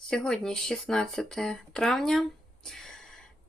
Сьогодні 16 травня.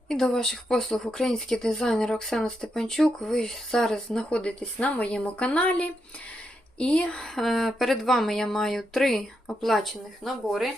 І до ваших послуг український дизайнер Оксана Степанчук. Ви зараз знаходитесь на моєму каналі. І е, перед вами я маю три оплачених набори.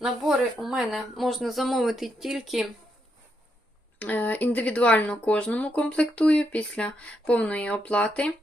Набори у мене можна замовити тільки е, індивідуально кожному комплектую після повної оплати.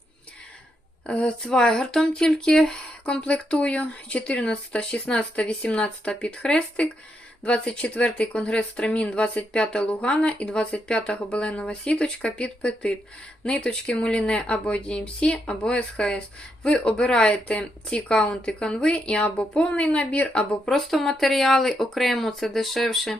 Е, Цвайгартом тільки комплектую. 14, 16, 18 під хрестик, 24 конгрес Страмін, 25 Лугана і 25 гобеленова сіточка під петит. Ниточки Муліне або DMC, або СХС. Ви обираєте ці каунти канви і або повний набір, або просто матеріали окремо, це дешевше,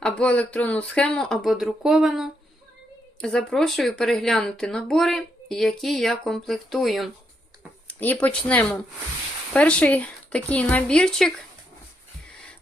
або електронну схему, або друковану. Запрошую переглянути набори, які я комплектую. І почнемо. Перший такий набірчик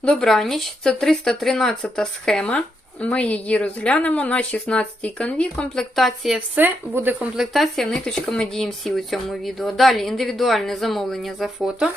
Добраніч. Це 313 схема. Ми її розглянемо на 16-й канві. Комплектація. Все буде комплектація ниточками DMC у цьому відео. Далі індивідуальне замовлення за фото.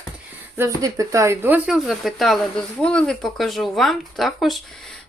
Завжди питаю дозвіл, запитала, дозволили, покажу вам. Також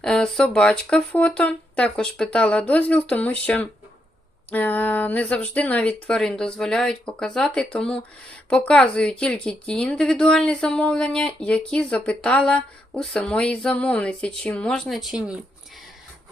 е, собачка фото. Також питала дозвіл, тому що. Не завжди навіть тварин дозволяють показати, тому показую тільки ті індивідуальні замовлення, які запитала у самої замовниці, чи можна, чи ні.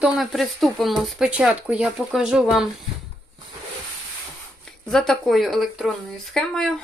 То ми приступимо. Спочатку я покажу вам за такою електронною схемою.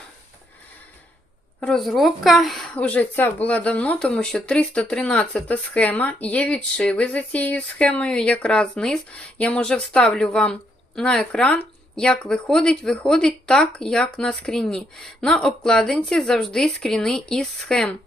Розробка уже ця була давно, тому що 313 схема, є відшиви за цією схемою, якраз низ. Я може вставлю вам на екран, як виходить, виходить так, як на скріні. На обкладинці завжди скріни із схем.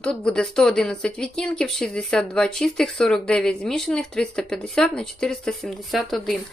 Тут буде 111 відтінків, 62 чистих, 49 змішаних, 350 на 471.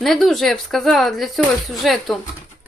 Не дуже, я б сказала, для цього сюжету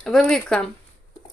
велика,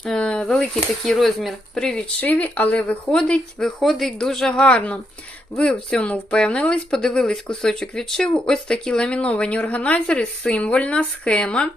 великий такий розмір при відшиві, але виходить, виходить дуже гарно. Ви в цьому впевнились, подивились кусочок відшиву. Ось такі ламіновані органайзери, символьна схема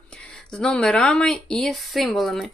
з номерами і символами. Е,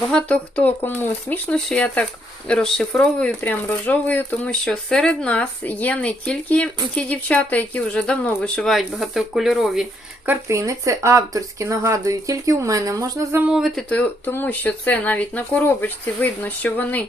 Багато хто кому смішно, що я так розшифровую, прям рожовую, тому що серед нас є не тільки ті дівчата, які вже давно вишивають багатокольорові картини. Це авторські, нагадую, тільки у мене можна замовити, то- тому що це навіть на коробочці видно, що вони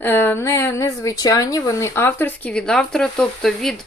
е, не, незвичайні, вони авторські від автора, тобто від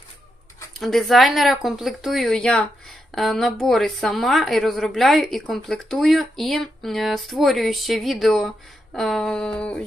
дизайнера комплектую я е, набори сама і розробляю, і комплектую, і е, створюю ще відео.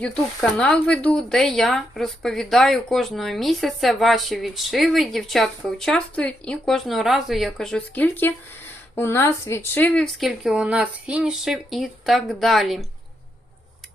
YouTube канал веду, де я розповідаю кожного місяця ваші відшиви. Дівчатка участвують, і кожного разу я кажу, скільки у нас відшивів, скільки у нас фінішів і так далі.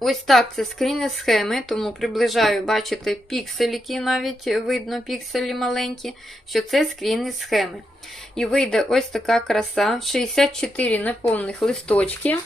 Ось так це скріни схеми, тому приближаю, бачите, пікселіки навіть видно, пікселі маленькі, що це скріни схеми. І вийде ось така краса: 64 неповних листочки.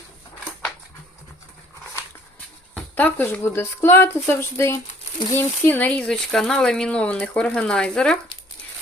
Також буде склад завжди. DMC нарізочка на ламінованих органайзерах.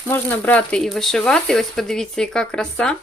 Можна брати і вишивати. Ось подивіться, яка краса.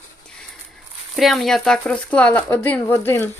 Прям я так розклала один в один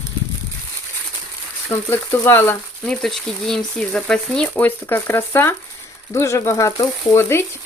скомплектувала ниточки DMC запасні. Ось така краса. Дуже багато входить.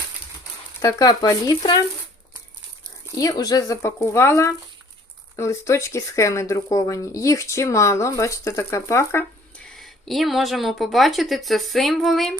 Така палітра. І вже запакувала листочки схеми друковані. Їх чимало, бачите, така пака. І можемо побачити, це символи.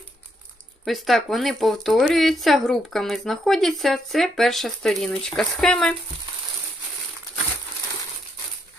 Ось так вони повторюються, групками знаходяться. Це перша сторіночка схеми.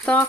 Так.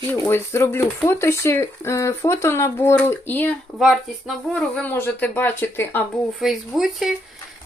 І ось зроблю фото ще е, фото набору і вартість набору ви можете бачити або у Фейсбуці,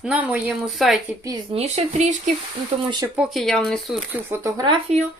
на моєму сайті пізніше трішки, тому що поки я внесу цю фотографію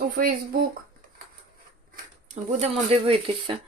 у Фейсбук, будемо дивитися.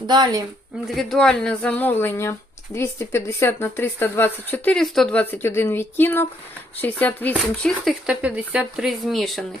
Далі індивідуальне замовлення 250 на 324, 121 відтінок, 68 чистих та 53 змішаних.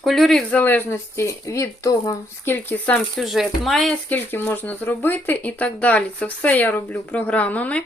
Кольори в залежності від того, скільки сам сюжет має, скільки можна зробити і так далі. Це все я роблю програмами.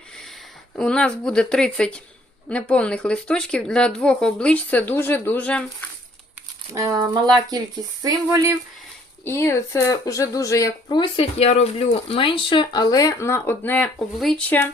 У нас буде 30 неповних листочків. Для двох облич це дуже-дуже е, мала кількість символів. І це вже дуже як просять, я роблю менше, але на одне обличчя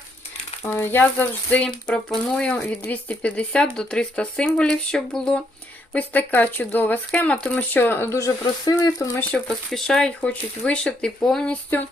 е, я завжди пропоную від 250 до 300 символів, щоб було. Ось така чудова схема, тому що дуже просили, тому що поспішають, хочуть вишити повністю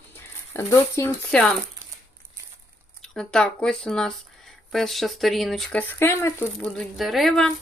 до кінця. Так, ось у нас перша сторіночка схеми. Тут будуть дерева,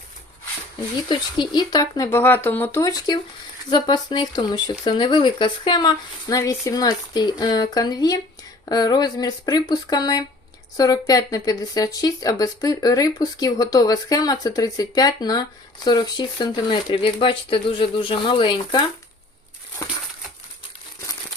віточки і так небагато моточків запасних, тому що це невелика схема на 18 канві. Е, Розмір з припусками 45 на 56, а без припусків готова схема це 35 на 46 см. Як бачите, дуже-дуже маленька.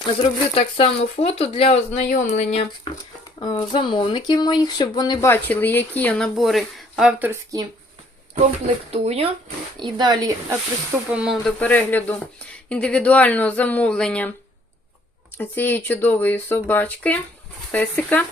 Зроблю так само фото для ознайомлення е, замовників моїх, щоб вони бачили, які я набори авторські комплектую. І далі е, приступимо до перегляду індивідуального замовлення цієї чудової собачки, песика.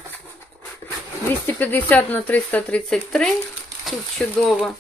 250 на 333. Тут чудово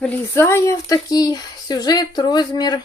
влізає в такий сюжет, розмір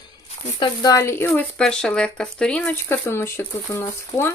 і так далі. І ось перша легка сторіночка, тому що тут у нас фон.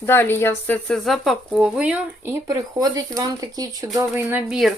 Далі я все це запаковую і приходить вам такий чудовий набір.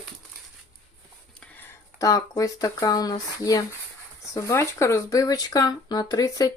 Так, ось така у нас є собачка, розбивочка на 30,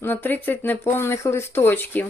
на 30 неповних листочків.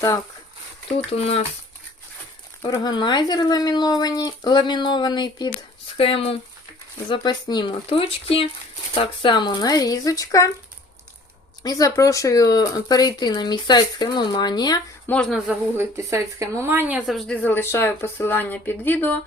Так, тут у нас органайзер ламінований, ламінований під схему. Запасні моточки, так само нарізочка. І запрошую перейти на мій сайт Схемоманія. Можна загуглити сайт Схемоманія, завжди залишаю посилання під відео.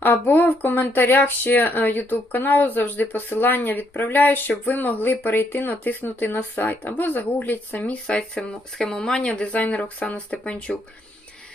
Або в коментарях ще YouTube каналу завжди посилання відправляю, щоб ви могли перейти, натиснути на сайт. Або загугліть самі сайт Схемоманія, дизайнер Оксана Степанчук.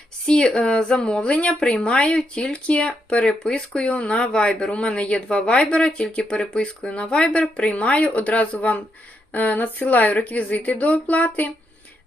Всі е, замовлення приймаю тільки перепискою на Viber. У мене є два Viber, тільки перепискою на Viber приймаю, одразу вам е, надсилаю реквізити до оплати.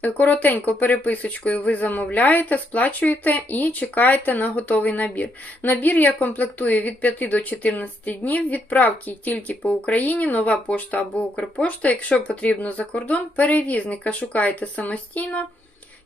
Е, Коротенько переписочкою ви замовляєте, сплачуєте і чекаєте на готовий набір. Набір я комплектую від 5 до 14 днів. Відправки тільки по Україні, нова пошта або Укрпошта. Якщо потрібно за кордон, перевізника шукаєте самостійно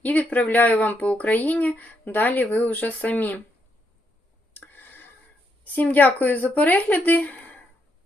і відправляю вам по Україні. Далі ви вже самі. Всім дякую за перегляди.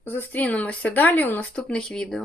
Зустрінемося далі у наступних відео.